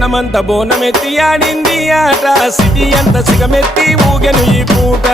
పట్నమంత బోనమెత్తి ఆడింది ఆట సిటీ అంత సిగమెత్తి ఊగెను ఈ పూట.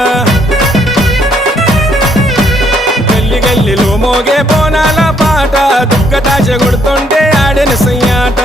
గల్లి గల్లిలో మోగే బోనాల పాట. దుక్కటాశ కొడుతుంటే ఆడెను సయ్యాట.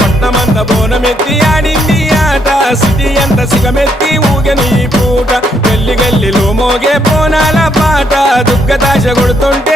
పట్నమంత బోనమెత్తి ఆడింది ఆట సిటీ అంత సిగమెత్తి ఊగెను ఈ పూట. గల్లి గల్లిలో మోగే బోనాల పాట. దుగ్గదాశ కొడుతుంటే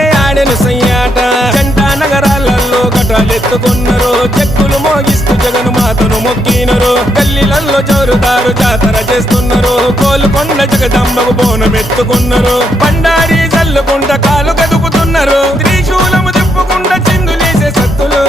నగరాలలో చెక్కులు మోగిస్తూ జగన్ మాతను మొక్కినరు. గల్లీలలో జోరుదారు జాతర చేస్తున్నారు. కోలుకొండ జగదంబకు బోనం ఎత్తుకున్నారు. బండారి చల్లుకుంట కాలు కదుపుతున్నారు త్రిశూలము తిప్పుకుంట చిందులేసే సత్తులు.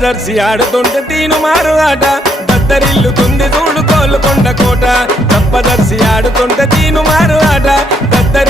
దర్శి ఆడుతుంటే తీను మారు ఆట. దద్దరిల్లుతుంది చూడు కోలుకొండ కోట. దప్పదర్శి ఆడుతుంటే